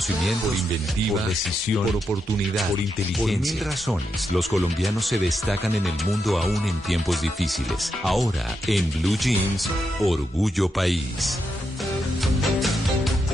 conocimiento, por inventiva, por decisión, por oportunidad, por inteligencia. Por mil razones, los colombianos se destacan en el mundo aún en tiempos difíciles. Ahora, en Blue Jeans, Orgullo País.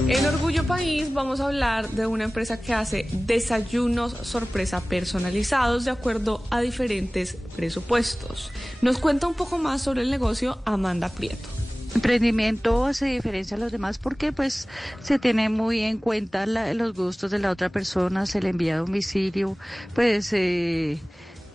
En Orgullo País vamos a hablar de una empresa que hace desayunos sorpresa personalizados de acuerdo a diferentes presupuestos. Nos cuenta un poco más sobre el negocio Amanda Prieto. Emprendimiento se diferencia a los demás porque pues se tiene muy en cuenta los gustos de la otra persona, se le envía a domicilio, pues eh,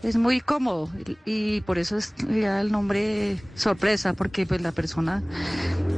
es muy cómodo y por eso es ya el nombre sorpresa porque pues la persona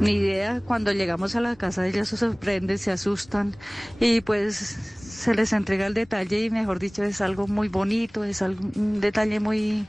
ni idea cuando llegamos a la casa ellas se sorprenden, se asustan y pues se les entrega el detalle y mejor dicho es algo muy bonito, es algo, un detalle muy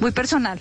muy personal.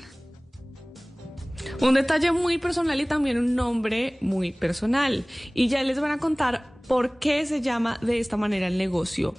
Un detalle muy personal y también un nombre muy personal. Y ya les van a contar por qué se llama de esta manera el negocio.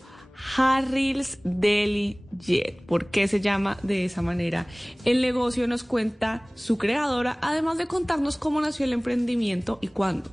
Harril's Deli Jet. ¿Por qué se llama de esa manera? El negocio nos cuenta su creadora, además de contarnos cómo nació el emprendimiento y cuándo.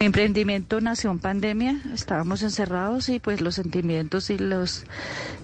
Mi emprendimiento nació en pandemia, estábamos encerrados y pues los sentimientos y los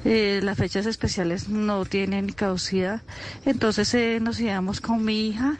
eh, las fechas especiales no tienen caducidad. Entonces eh, nos íbamos con mi hija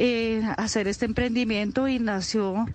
eh, hacer este emprendimiento y nació,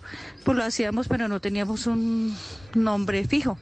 pues lo hacíamos pero no teníamos un nombre fijo.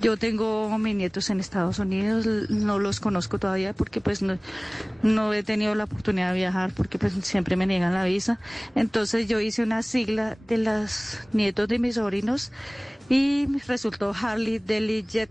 Yo tengo mis nietos en Estados Unidos, no los conozco todavía porque pues no, he tenido la oportunidad de viajar porque pues siempre me niegan la visa. Entonces yo hice una sigla de los nietos de mis sobrinos y resultó Harley Deli Jet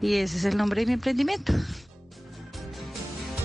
y ese es el nombre de mi emprendimiento.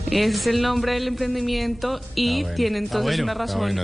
Ese es el nombre del emprendimiento y tiene entonces una razón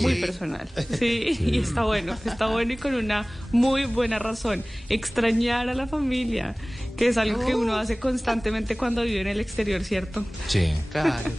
muy personal. Sí, y está bueno, está bueno y con una muy buena razón. Extrañar a la familia, que es algo que uno oh. hace constantemente cuando vive en el exterior, ¿cierto? Sí. Claro,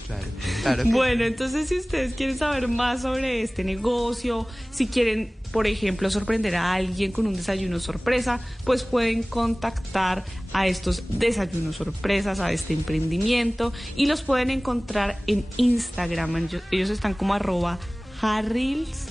claro. bueno, entonces si ustedes quieren saber más sobre este negocio, si quieren por ejemplo, sorprender a alguien con un desayuno sorpresa, pues pueden contactar a estos desayunos sorpresas, a este emprendimiento y los pueden encontrar en Instagram. Ellos están como arroba harrils,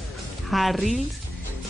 harrils,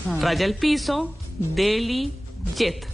ah. raya al piso, deli, jet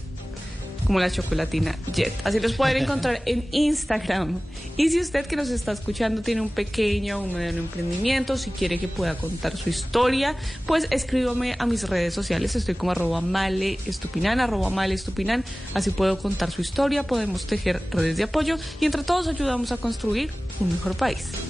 como la chocolatina Jet. Así los pueden encontrar en Instagram. Y si usted que nos está escuchando tiene un pequeño o un mediano emprendimiento, si quiere que pueda contar su historia, pues escríbame a mis redes sociales. Estoy como arroba male estupinan, arroba male estupinan. Así puedo contar su historia, podemos tejer redes de apoyo y entre todos ayudamos a construir un mejor país.